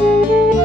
Música